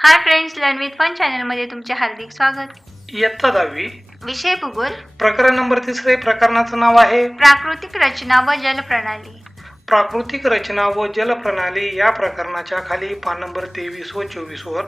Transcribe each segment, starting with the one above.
Hi friends learn with fun चॅनलमध्ये तुमचे हार्दिक स्वागत. इयत्ता दहावी. विषय भूगोल. प्रकरण नंबर तिसरे प्रकरणाचं नाव आहे. प्राकृतिक रचना व जलप्रणाली प्राकृतिक रचना व जलप्रणाली या प्रकरणाच्या खाली पान नंबर तेवीस व चोवीसवर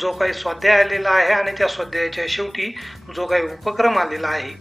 जो काही स्वाध्याय आलेला आहे आणि त्या स्वाध्यायाच्या शेवटी जो काही उपक्रम आलेला आहे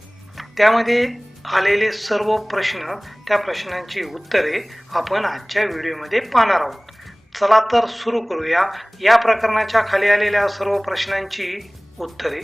त्यामध्ये आलेले सर्व प्रश्न त्या प्रश्नांची उत्तरे आपण आजच्या व्हिडिओमध्ये पाहणार आहोत. चला तर सुरू करूया. या प्रकरणाच्या खाली आलेल्या सर्व प्रश्नांची उत्तरे.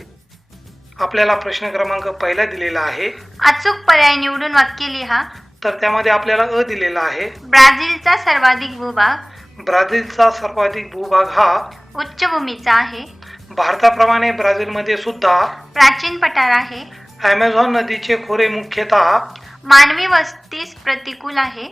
आपल्याला प्रश्न क्रमांक पहिला दिलेला आहे. अचूक पर्याय निवडून वाक्य लिहा. तर त्यामध्ये आपल्याला अ दिलेला आहे. ब्राझीलचा सर्वाधिक भूभाग. ब्राझीलचा सर्वाधिक भूभाग हा उच्चभूमीचा आहे. भारताप्रमाणे ब्राझीलमध्ये सुद्धा प्राचीन पठार आहे. ॲमेझॉन नदीचे खोरे मुख्यतः मानवी वस्तीस प्रतिकूल आहे.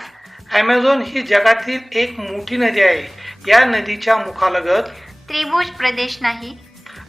ॲमेझॉन ही जगातील एक मोठी नदी आहे. या नदीच्या मुखालगत त्रिभुज प्रदेश नाही.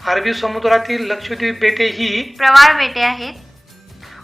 अरबी समुद्रातील लक्षद्वीप बेटे ही प्रवाळ बेटे आहेत.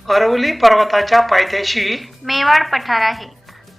अरवली पर्वताच्या पायथ्याशी मेवाड पठार आहे.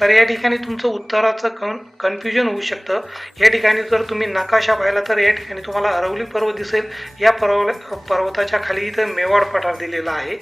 तर या ठिकाणी तुमचं उत्तराचं कन कन्फ्युजन होऊ शकतं. या ठिकाणी जर तुम्ही नकाशा पाहिला तर या ठिकाणी तुम्हाला अरवली पर्वत दिसेल. या पर्व पर्वताच्या खाली इथं मेवाड पठार दिलेला आहे.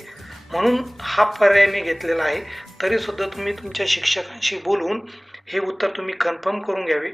म्हणून हा पर्याय मी घेतलेला आहे. तरीसुद्धा तुम्ही तुमच्या शिक्षकांशी बोलून हे उत्तर तुम्ही कन्फर्म करून घ्यावे.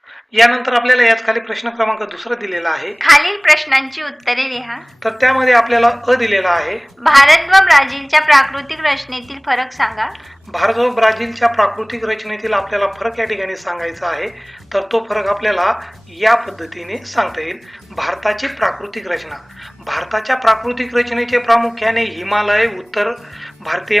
यानंतर आपल्याला याच खाली प्रश्न क्रमांक दुसरा दिलेला आहे. खालील प्रश्नांची उत्तरे लिहा. तर त्यामध्ये आपल्याला अ दिलेला आहे. भारत व ब्राझीलच्या प्राकृतिक रचनेतील फरक सांगा. भारत व ब्राझीलच्या प्राकृतिक रचनेतील आपल्याला फरक या ठिकाणी सांगायचा आहे. तर तो फरक आपल्याला या पद्धतीने सांगता येईल. भारताची प्राकृतिक रचना. भारताच्या प्राकृतिक रचनेचे प्रामुख्याने हिमालय उत्तर भारतीय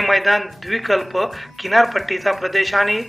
मैदान द्विकल्प किनारपट्टीचा प्रदेश आणि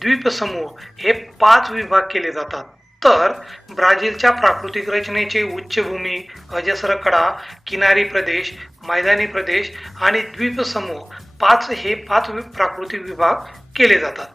द्वीपसमूह हे पाच विभाग केले जातात. तर ब्राझीलच्या प्राकृतिक रचनेचे उच्चभूमी अजस्र कडा किनारी प्रदेश मैदानी प्रदेश आणि द्वीपसमूह पाच हे पाच प्राकृतिक विभाग केले जातात.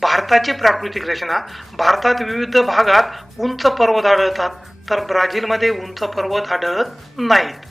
भारताची प्राकृतिक रचना भारतात विविध भागात उंच पर्वत आढळतात तर ब्राझीलमध्ये उंच पर्वत आढळत नाहीत.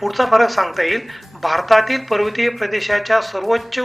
पुढचा फरक सांगता येईल भारतातील पर्वतीय प्रदेशाच्या सर्वोच्च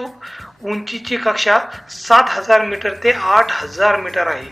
उंचीची कक्षा सात हजार मीटर ते आठ हजार मीटर आहे.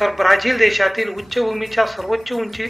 तर ब्राझील देशातील उच्चभूमीच्या सर्वोच्च उंची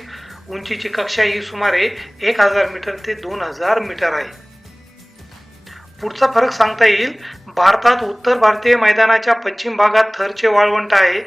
उंचीची कक्षा ही सुमारे एक हजार मीटर ते दोन हजार मीटर आहे. पुढचा फरक सांगता येईल भारतात उत्तर भारतीय मैदानाच्या पश्चिम भागात थरचे वाळवंट आहे.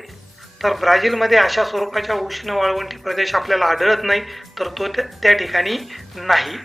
तर ब्राझीलमध्ये अशा स्वरूपाच्या उष्ण वाळवंटी प्रदेश आपल्याला आढळत नाही तर तो त्या ठिकाणी नाही.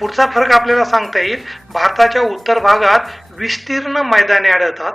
पुढचा फरक आपल्याला सांगता येईल. भारताच्या उत्तर भागात विस्तीर्ण मैदाने आढळतात.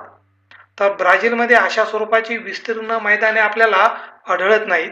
तर ब्राझीलमध्ये अशा स्वरूपाची विस्तीर्ण मैदाने आपल्याला आढळत नाहीत.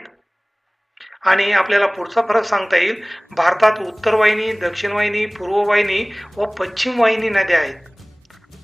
आणि आपल्याला पुढचा फरक सांगता येईल. भारतात उत्तर वाहिनी दक्षिण वाहिनी पूर्व वाहिनी व पश्चिम वाहिनी नद्या आहेत.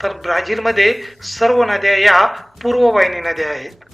तर ब्राझीलमध्ये सर्व नद्या या पूर्व वाहिनी नद्या आहेत.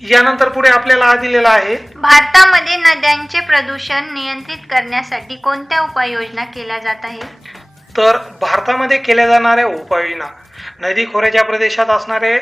यानंतर पुढे आपल्याला हा दिलेला आहे. भारतामध्ये नद्यांचे प्रदूषण नियंत्रित करण्यासाठी कोणत्या उपाययोजना केल्या जात आहेत? तर भारतामध्ये केल्या जाणाऱ्या उपाययोजना नदी खोऱ्याच्या प्रदेशात असणारे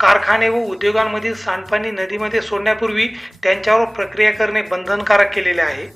कारखाने व उद्योगांमधील सांडपाणी नदीमध्ये सोडण्यापूर्वी त्यांच्यावर प्रक्रिया करणे बंधनकारक केलेले आहे.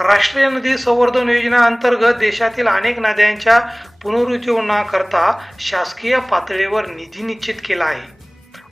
राष्ट्रीय नदी संवर्धन योजना अंतर्गत देशातील अनेक नद्यांच्या पुनरुज्जीवनाकरता शासकीय पातळीवर निधी निश्चित केला आहे.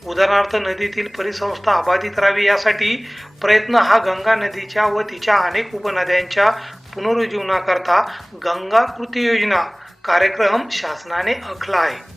उदाहरणार्थ नदीतील परिसंस्था अबाधित राहावी यासाठी प्रयत्न हा गंगा नदीच्या व तिच्या अनेक उपनद्यांच्या पुनरुज्जीवनाकरता गंगा कृती योजना कार्यक्रम शासनाने आखला आहे.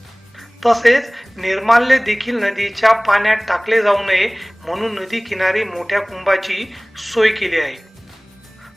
तसेच निर्माल्य देखील नदीच्या पाण्यात टाकले जाऊ नये म्हणून नदी किनारी मोठ्या कुंभाची सोय केली आहे.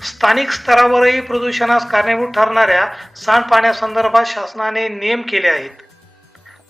स्थानिक स्तरावरही प्रदूषणास कारणीभूत ठरणाऱ्या सांडपाण्यासंदर्भात शासनाने नियम केले आहेत.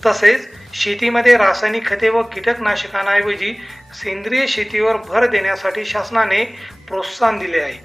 तसेच शेतीमध्ये रासायनिक खते व कीटकनाशकांऐवजी सेंद्रिय शेतीवर भर देण्यासाठी शासनाने प्रोत्साहन दिले आहे.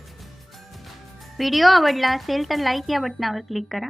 व्हिडिओ आवडला असेल तर लाईक या बटनावर क्लिक करा.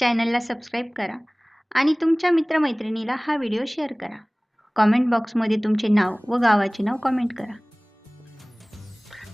चॅनलला सबस्क्राईब करा आणि तुमच्या मित्रमैत्रिणीला हा व्हिडिओ शेअर करा. कॉमेंट बॉक्समध्ये तुमचे नाव व गावाचे नाव कॉमेंट करा.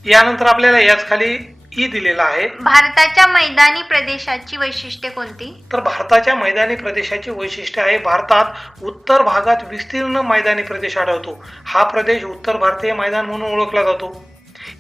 यानंतर आपल्याला याच खाली ई दिलेला आहे. भारताच्या मैदानी प्रदेशाची वैशिष्ट्ये कोणती? तर भारताच्या मैदानी प्रदेशाची वैशिष्ट्य आहे भारतात उत्तर भागात विस्तीर्ण मैदानी प्रदेश आढळतो. हा प्रदेश उत्तर भारतीय मैदान म्हणून ओळखला जातो.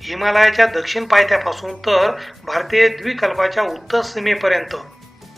हिमालयाच्या दक्षिण पायथ्यापासून तर भारतीय द्विकल्पाच्या उत्तर सीमेपर्यंत.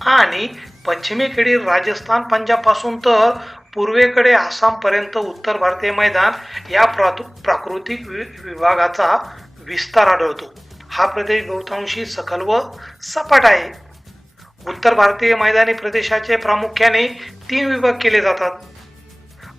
आणि पश्चिमेकडील राजस्थान पंजाबपासून तर पूर्वेकडे आसामपर्यंत उत्तर भारतीय मैदान या प्रातु प्राकृतिक विभागाचा विस्तार आढळतो. हा प्रदेश बहुतांशी सखल व सपाट आहे. उत्तर भारतीय मैदानी प्रदेशाचे प्रामुख्याने तीन विभाग केले जातात.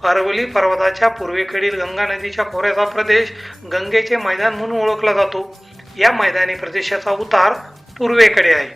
अरवली पर्वताच्या पूर्वेकडील गंगा नदीच्या खोऱ्याचा प्रदेश गंगेचे मैदान म्हणून ओळखला जातो. या मैदानी प्रदेशाचा उतार पूर्वेकडे आहे.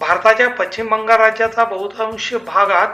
भारताच्या पश्चिम बंगाल राज्याचा बहुतांश भागात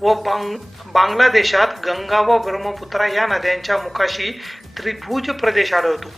व बांग बांगलादेशात गंगा व ब्रह्मपुत्रा या नद्यांच्या मुखाशी त्रिभुज प्रदेश आढळतो.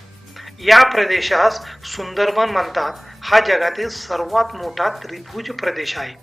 या प्रदेशास सुंदरबन म्हणतात. हा जगातील सर्वात मोठा त्रिभुज प्रदेश आहे.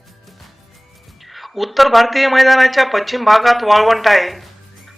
उत्तर भारतीय मैदानाच्या पश्चिम भागात वाळवंट आहे.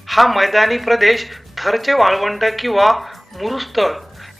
हा मैदानी प्रदेश थरचे वाळवंट किंवा मुरुस्थळ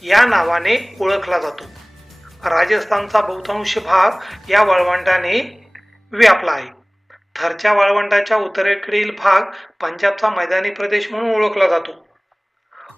या नावाने ओळखला जातो. राजस्थानचा बहुतांश भाग या वाळवंटाने व्यापला आहे. थरच्या वाळवंटाच्या उत्तरेकडील भाग पंजाबचा मैदानी प्रदेश म्हणून ओळखला जातो.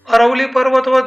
अरवली पर्वत व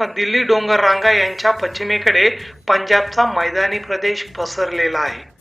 दिल्ली डोंगर रांगा यांच्या पश्चिमेकडे पंजाबचा मैदानी प्रदेश पसरलेला आहे.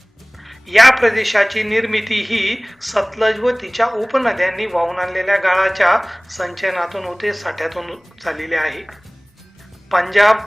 या प्रदेशाची निर्मिती ही सतलज व तिच्या उपनद्यांनी वाहून आणलेल्या गाळाच्या संचयनातून होते साठ्यातून झालेले आहे. पंजाब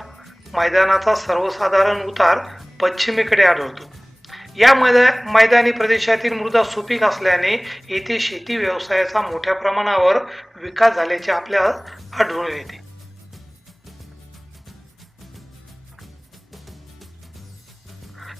मैदानाचा सर्वसाधारण उतार पश्चिमेकडे आढळतो. या मैदा मैदानी प्रदेशातील मृदा सुपीक असल्याने येथे शेती व्यवसायाचा मोठ्या प्रमाणावर विकास झाल्याचे आपल्याला आढळून येते.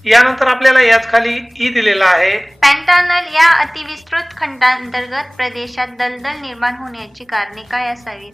यानंतर आपल्याला याच खाली ई दिलेला आहे. पॅन्टानल या अतिविस्तृत खंडांतर्गत प्रदेशात दलदल निर्माण होण्याची कारणे काय असावीत?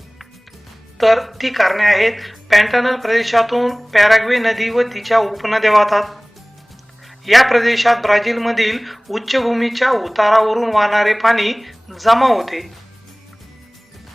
तर ती कारणे आहेत पॅन्टानल प्रदेशातून पॅराग्वे नदी व तिच्या उपनद्या वाहतात या प्रदेशात ब्राझीलमधील उच्चभूमीच्या उतारावरून वाहणारे पाणी जमा होते.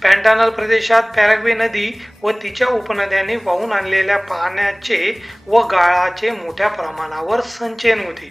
पॅन्टानल प्रदेशात पॅराग्वे नदी व तिच्या उपनद्यांनी वाहून आणलेल्या पाण्याचे व गाळाचे मोठ्या प्रमाणावर संचयन होते.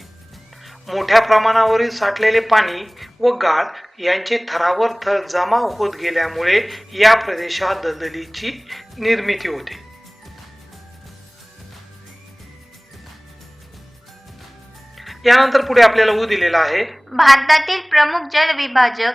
मोठ्या प्रमाणावरील साठलेले पाणी व गाळ यांचे थरावर थर जमा होत गेल्यामुळे या प्रदेशात दलदलीची निर्मिती होते. यानंतर पुढे आपल्याला ऊ दिलेला आहे. भारतातील प्रमुख जल विभाजक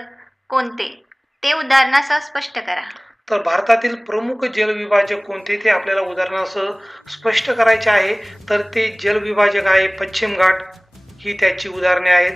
कोणते? ते उदाहरणासह स्पष्ट करा. तर भारतातील प्रमुख जलविभाजक कोणते? ते आपल्याला उदाहरणासह स्पष्ट करायचे आहे. तर ते जलविभाजक आहे पश्चिम घाट. ही त्याची उदाहरणे आहेत.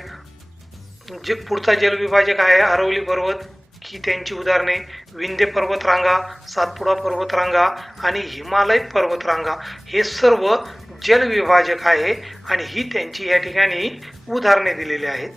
जे पुढचा जलविभाजक आहे अरवली पर्वत. ही त्यांची उदाहरणे. विंध्य पर्वतरांगा सातपुडा पर्वतरांगा आणि हिमालय पर्वतरांगा. हे सर्व जलविभाजक आहे आणि ही त्यांची या ठिकाणी उदाहरणे दिलेली आहेत.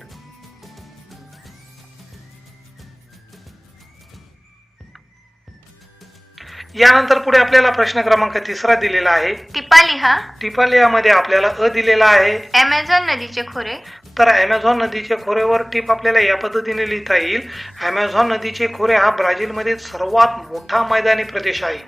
यानंतर पुढे आपल्याला प्रश्न क्रमांक तिसरा दिलेला आहे. टिपा लिहा टिपालियामध्ये आपल्याला अ दिलेला आहे. ॲमेझॉन नदीचे खोरे. तर ॲमेझॉन नदीच्या खोऱ्यावर टीप आपल्याला या पद्धतीने लिहिता येईल. ॲमेझॉन नदीचे खोरे हा ब्राझीलमधील सर्वात मोठा मैदानी प्रदेश आहे.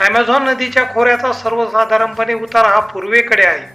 ॲमेझॉन नदीच्या खोऱ्याचा सर्वसाधारणपणे उतार हा पूर्वेकडे आहे.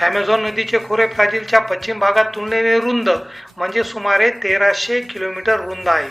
ॲमेझॉन नदीचे खोरे ब्राझीलच्या पश्चिम भागात तुलनेने रुंद म्हणजे सुमारे तेराशे किलोमीटर रुंद आहे.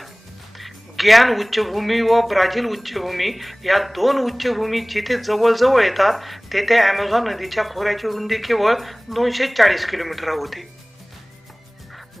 ग्यान उच्चभूमी व ब्राझील उच्चभूमी या दोन उच्चभूमी जिथे जवळजवळ येतात तेथे ॲमेझॉन नदीच्या खोऱ्याची रुंदी केवळ दोनशे चाळीस किलोमीटर होती.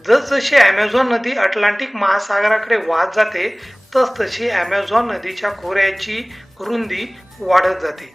जसजशी ॲमेझॉन नदी अटलांटिक महासागराकडे वाहत जाते तसतशी ॲमेझॉन नदीच्या खोऱ्याची रुंदी वाढत जाते.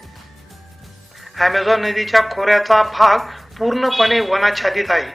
ॲमेझॉन नदीच्या खोऱ्याचा भाग पूर्णपणे वनाच्छादित आहे.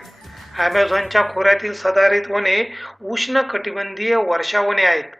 ॲमेझॉनच्या खोऱ्यातील सदाहरित वने उष्ण कटिबंधीय वर्षावने आहेत.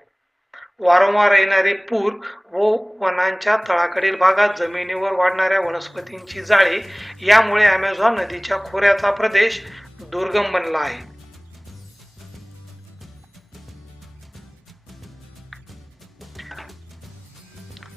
वारंवार येणारे पूर व वनांच्या तळाकडील भागात जमिनीवर वाढणाऱ्या वनस्पतींची जाळी यामुळे ॲमेझॉन नदीच्या खोऱ्याचा प्रदेश दुर्गम बनला आहे.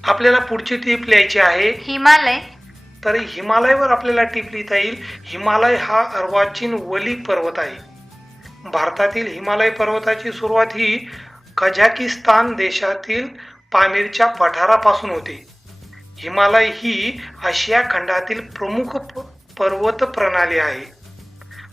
आपल्याला पुढची टीप लिहायची आहे. हिमालय. तर हिमालयावर आपल्याला टीप लिहिता येईल. हिमालय हा अर्वाचीन वली पर्वत आहे. भारतातील हिमालय पर्वताची सुरुवात ही कझाकिस्तान देशातील पामीरच्या पठारापासून होते. हिमालय ही आशिया खंडातील प्रमुख प- पर्वत प्रणाली आहे.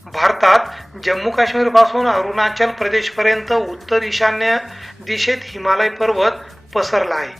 भारतात जम्मू काश्मीरपासून अरुणाचल प्रदेशपर्यंत उत्तर ईशान्य दिशेत हिमालय पर्वत पसरला आहे.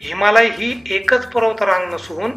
हिमालय ही एकच पर्वतरांग नसून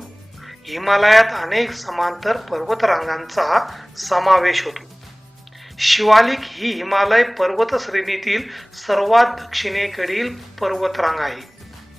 हिमालयात अनेक समांतर पर्वतरांगांचा समावेश होतो. शिवालिक ही हिमालय पर्वत श्रेणीतील सर्वात दक्षिणेकडील पर्वतरांग आहे.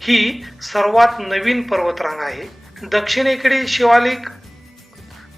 ही सर्वात नवीन पर्वतरांग आहे. दक्षिणेकडील शिवालिक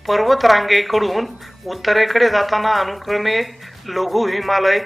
पर्वतरांगेकडून उत्तरेकडे जाताना अनुक्रमे लघु हिमालय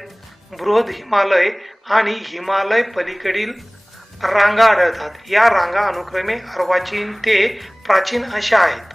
बृहद हिमालय आणि हिमालय पलीकडील रांगा आढळतात. या रांगा अनुक्रमे अर्वाचीन ते प्राचीन अशा आहेत.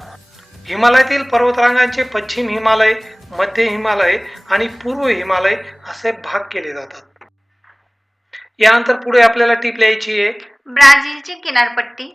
हिमालयातील पर्वतरांगांचे पश्चिम हिमालय मध्य हिमालय आणि पूर्व हिमालय असे भाग केले जातात. यानंतर पुढे आपल्याला टीप लिहायची आहे. ब्राझीलची किनारपट्टी.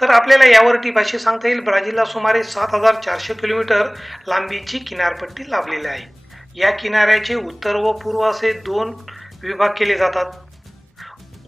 तर आपल्याला यावर टीप अशी सांगता येईल ब्राझीलला सुमारे सात हजार चारशे किलोमीटर लांबीची किनारपट्टी लाभलेली आहे. या किनाऱ्याचे उत्तर व पूर्व असे दोन विभाग केले जातात.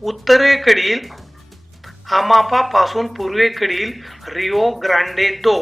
उत्तरेकडील आमापा पासून पूर्वेकडील रिओ ग्रांडे दो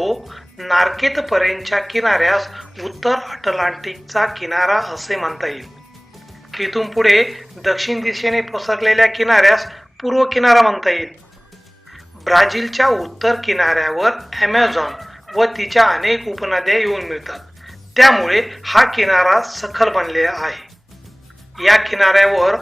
नार्केतपर्यंतच्या किनाऱ्यास उत्तर अटलांटिकचा किनारा असे म्हणता येईल. तिथून पुढे दक्षिण दिशेने पसरलेल्या किनाऱ्यास पूर्व किनारा म्हणता येईल. ब्राझीलच्या उत्तर किनाऱ्यावर ॲमेझॉन व तिच्या अनेक उपनद्या येऊन मिळतात. त्यामुळे हा किनारा सखल बनलेला आहे. या किनाऱ्यावर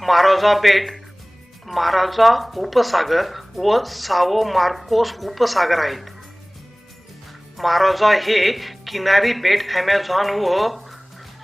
मारोजा बेट माराजा उपसागर व सावो मार्कोस उपसागर आहेत. मारोजा हे किनारी बेट ॲमेझॉन व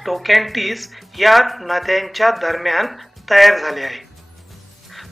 टोकॅन्टीस या नद्यांच्या दरम्यान तयार झाले आहे.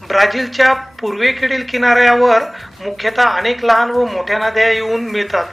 ब्राझीलच्या पूर्वेकडील किनाऱ्यावर मुख्यतः अनेक लहान व मोठ्या नद्या येऊन मिळतात.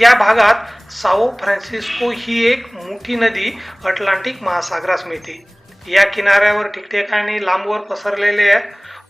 या भागात साओ फ्रान्सिस्को ही एक मोठी नदी अटलांटिक महासागरास मिळते. या किनाऱ्यावर ठिकठिकाणी लांबवर पसरलेले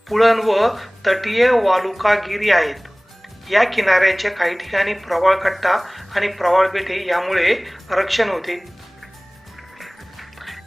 पुळण व तटीय वालुकागिरी आहेत. या किनाऱ्याच्या काही ठिकाणी प्रवाळ कट्टा आणि प्रवाळ बेटे यामुळे रक्षण होते.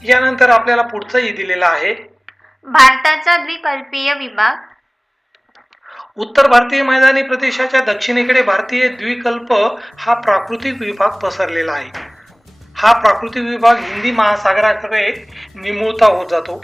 यानंतर आपल्याला पुढचंही दिलेलं आहे. भारताचा द्विकल्पीय विभाग. उत्तर भारतीय मैदानी प्रदेशाच्या दक्षिणेकडे भारतीय द्विकल्प हा प्राकृतिक विभाग पसरलेला आहे. हा प्राकृतिक विभाग हिंदी महासागराकडे निमुळता होत जातो.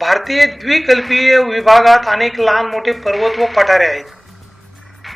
भारतीय द्विकल्पीय विभागात अनेक लहान मोठे पर्वत व पठारे आहेत.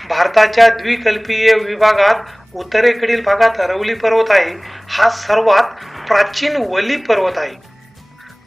भारताच्या द्विकल्पीय विभागात उत्तरेकडील भागात अरवली पर्वत आहे. हा सर्वात प्राचीन वली पर्वत आहे.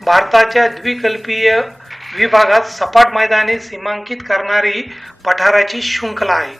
भारताच्या द्विकल्पीय विभागात सपाट मैदाने सीमांकित करणारी पठाराची शृंखला आहे.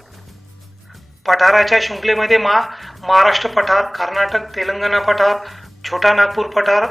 पठाराच्या शृंखलेमध्ये मा महाराष्ट्र पठार कर्नाटक तेलंगणा पठार छोटा नागपूर पठार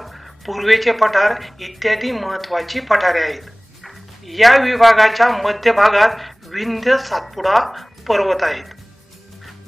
पूर्वेचे पठार इत्यादी महत्त्वाची पठारे आहेत. या विभागाच्या मध्यभागात विंध्य सातपुडा पर्वत आहेत.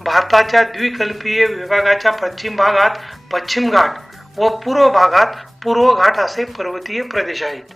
भारताच्या द्विकल्पीय विभागाच्या पश्चिम भागात पश्चिम घाट व पूर्व भागात पूर्व घाट असे पर्वतीय प्रदेश आहेत.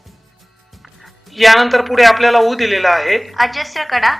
यानंतर पुढे आपल्याला ऊ दिलेला आहे. अजस्र कडा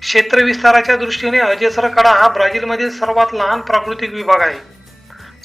क्षेत्र विस्ताराच्या दृष्टीने अजस्र कडा हा ब्राझीलमधील सर्वात लहान प्राकृतिक विभाग आहे.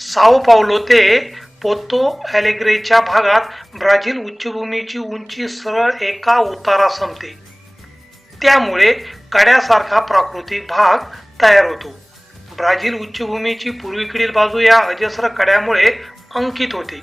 साओ पावलो ते पोतो ॲलेग्रेच्या भागात ब्राझील उच्चभूमीची उंची सरळ एका उतारा संपते त्यामुळे कड्यासारखा प्राकृतिक भाग तयार होतो. ब्राझील उच्चभूमीची पूर्वीकडील बाजू या अजस्र कड्यामुळे अंकित होते.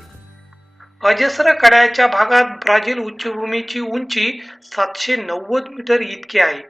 अजस्र कड्याच्या भागात ब्राझील उच्चभूमीची उंची सातशे नव्वद मीटर इतकी आहे.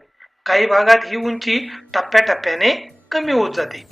काही भागात ही उंची टप्प्याटप्प्याने कमी होत जाते.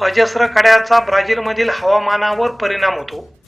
अजस्र कड्याचा ब्राझीलमधील हवामानावर परिणाम होतो.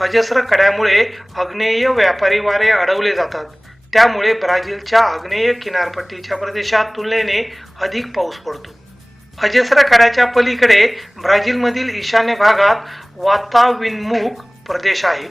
अजस्र कड्यामुळे आग्नेय व्यापारी वारे अडवले जातात. त्यामुळे ब्राझीलच्या आग्नेय किनारपट्टीच्या प्रदेशात तुलनेने अधिक पाऊस पडतो. अजस्र कड्याच्या पलीकडे ब्राझीलमधील ईशान्य भागात वाताविन्मुख प्रदेश आहे.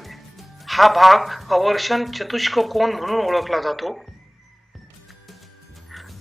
हा भाग अवर्षण चतुष्क कोण म्हणून ओळखला जातो.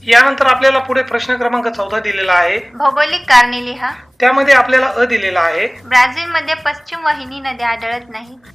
यानंतर आपल्याला पुढे प्रश्न क्रमांक चौदा दिलेला आहे. भौगोलिक कारणे लिहा. त्यामध्ये आपल्याला अ दिलेला आहे. ब्राझीलमध्ये पश्चिम वाहिनी नद्या आढळत नाहीत.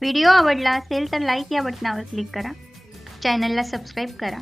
व्हिडिओ आवडला असेल तर लाईक या बटनावर क्लिक करा. चॅनलला सबस्क्राईब करा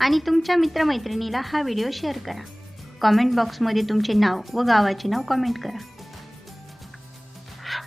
आणि तुमच्या मित्रमैत्रिणीला हा व्हिडिओ शेअर करा. कॉमेंट बॉक्समध्ये तुमचे नाव व गावाचे नाव कॉमेंट करा.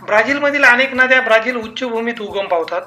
ब्राझीलमधील अनेक नद्या ब्राझील उच्चभूमीत उगम पावतात.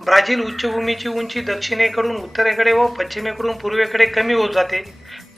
ब्राझील उच्चभूमीची उंची दक्षिणेकडून उत्तरेकडे व पश्चिमेकडून पूर्वेकडे कमी होत जाते.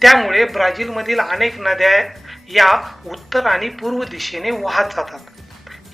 त्यामुळे ब्राझीलमधील अनेक नद्या या उत्तर आणि पूर्व दिशेने वाहत जातात.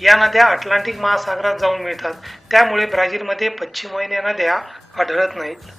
या नद्या अटलांटिक महासागरात जाऊन मिळतात. त्यामुळे ब्राझीलमध्ये पश्चिमवाहिन्या नद्या आढळत नाहीत.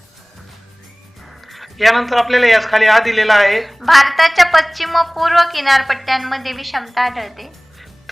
यानंतर आपल्याला याच खाली आ दिलेला आहे. भारताच्या पश्चिम व पूर्व किनारपट्ट्यांमध्ये विषमता आढळते.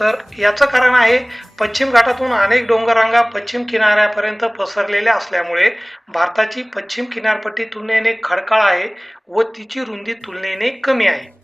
तर याचं कारण आहे पश्चिम घाटातून अनेक डोंगररांगा पश्चिम किनाऱ्यापर्यंत पसरलेल्या असल्यामुळे भारताची पश्चिम किनारपट्टी तुलनेने खडकाळ आहे व तिची रुंदी तुलनेने कमी आहे.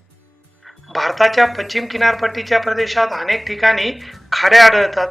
भारताच्या पश्चिम किनारपट्टीच्या प्रदेशात अनेक ठिकाणी खाड्या आढळतात.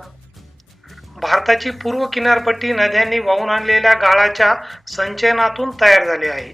भारताची पूर्व किनारपट्टी नद्यांनी वाहून आणलेल्या गाळाच्या संचयनातून तयार झाली आहे.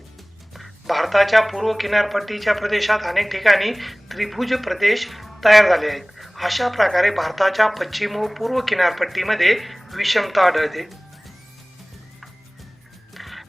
भारताच्या पूर्व किनारपट्टीच्या प्रदेशात अनेक ठिकाणी त्रिभुज प्रदेश तयार झाले आहेत. अशा प्रकारे भारताच्या पश्चिम व पूर्व किनारपट्टीमध्ये विषमता आढळते.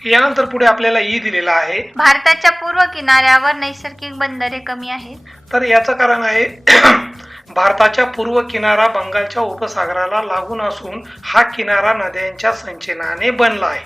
यानंतर पुढे आपल्याला ई दिलेला आहे. भारताच्या पूर्व किनाऱ्यावर नैसर्गिक बंदरे कमी आहेत. तर याचं कारण आहे भारताच्या पूर्व किनारा बंगालच्या उपसागराला लागून असून हा किनारा नद्यांच्या संचयनाने बनला आहे.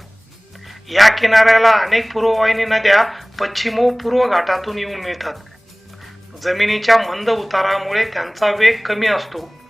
या किनाऱ्याला अनेक पूर्ववाहिनी नद्या पश्चिम पूर्व घाटातून येऊन मिळतात. जमिनीच्या मंद उतारामुळे त्यांचा वेग कमी असतो.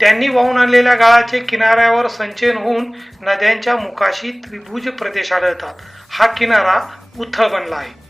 त्यांनी वाहून आणलेल्या गाळाचे किनाऱ्यावर संचयन होऊन नद्यांच्या मुखाशी त्रिभुज प्रदेश आढळतात. हा किनारा उथळ बनला आहे.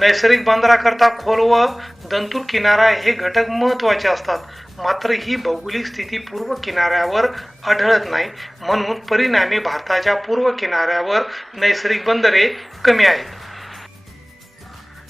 नैसर्गिक बंदराकरता खोल व दंतूर किनारा हे घटक महत्त्वाचे असतात. मात्र ही भौगोलिक स्थिती पूर्व किनाऱ्यावर आढळत नाही. म्हणून परिणामी भारताच्या पूर्व किनाऱ्यावर नैसर्गिक बंदरे कमी आहेत.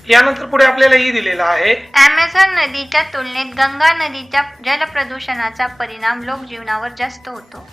यानंतर पुढे आपल्याला ई दिलेला आहे. ॲमेझॉन नदीच्या तुलनेत गंगा नदीच्या जलप्रदूषणाचा परिणाम लोकजीवनावर जास्त होतो.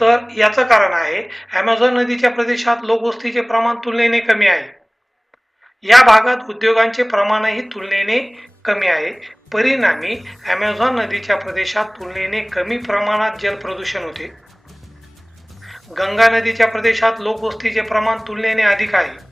तर याचं कारण आहे ॲमेझॉन नदीच्या प्रदेशात लोकवस्तीचे प्रमाण तुलनेने कमी आहे. या भागात उद्योगांचे प्रमाणही तुलनेने कमी आहे. परिणामी ॲमेझॉन नदीच्या प्रदेशात तुलनेने कमी प्रमाणात जलप्रदूषण होते. गंगा नदीच्या प्रदेशात लोकवस्तीचे प्रमाण तुलनेने अधिक आहे.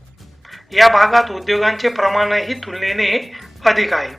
या भागात उद्योगांचे प्रमाणही तुलनेने अधिक आहे.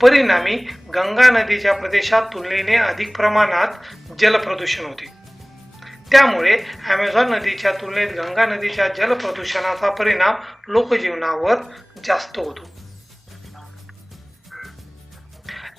परिणामी गंगा नदीच्या प्रदेशात तुलनेने अधिक प्रमाणात जलप्रदूषण होते. त्यामुळे ॲमेझॉन नदीच्या तुलनेत गंगा नदीच्या जलप्रदूषणाचा परिणाम लोकजीवनावर जास्त होतो.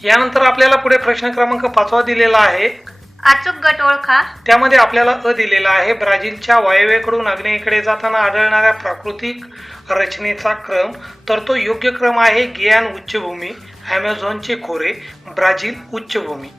यानंतर आपल्याला पुढे प्रश्न क्रमांक पाचवा दिलेला आहे. अचूक गट ओळखा. त्यामध्ये आपल्याला अ दिलेला आहे. ब्राझीलच्या वायव्येकडून आग्नेयेकडे जाताना आढळणाऱ्या प्राकृतिक रचनेचा क्रम. तर तो योग्य क्रम आहे गियान उच्चभूमी ॲमेझॉनचे खोरे ब्राझील उच्चभूमी.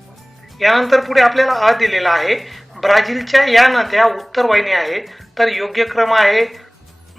यानंतर पुढे आपल्याला अ दिलेला आहे. ब्राझीलच्या या नद्या उत्तर वाहिनी आहेत तर योग्य क्रम आहे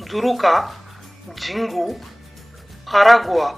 जुरुका झिंगू आरागुआ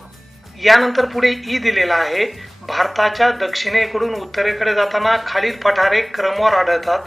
यानंतर पुढे ई दिलेला आहे. भारताच्या दक्षिणेकडून उत्तरेकडे जाताना खालील पठारे क्रमवार आढळतात.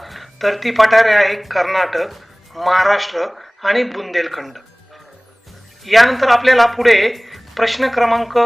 तर ती पठारे आहे कर्नाटक महाराष्ट्र आणि बुंदेलखंड. यानंतर आपल्याला पुढे प्रश्न क्रमांक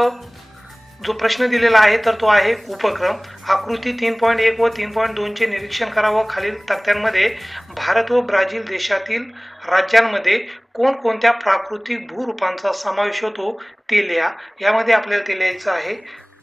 जो प्रश्न दिलेला आहे तर तो आहे उपक्रम. आकृती तीन पॉईंट एक व तीन पॉईंट दोनचे निरीक्षण करा व खालील तक्त्यांमध्ये भारत व ब्राझील देशातील राज्यांमध्ये कोणकोणत्या प्राकृतिक भूरूपांचा समावेश होतो ते लिहा. यामध्ये आपल्याला ते लिहायचं आहे.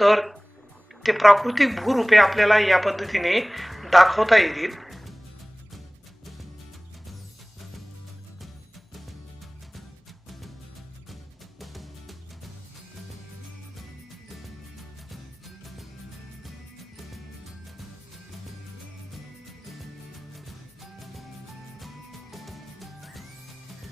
तर ते प्राकृतिक भूरूपे आपल्याला या पद्धतीने दाखवता येतील.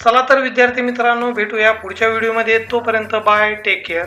चला तर विद्यार्थी मित्रांनो भेटूया पुढच्या व्हिडिओमध्ये तोपर्यंत बाय टेक केअर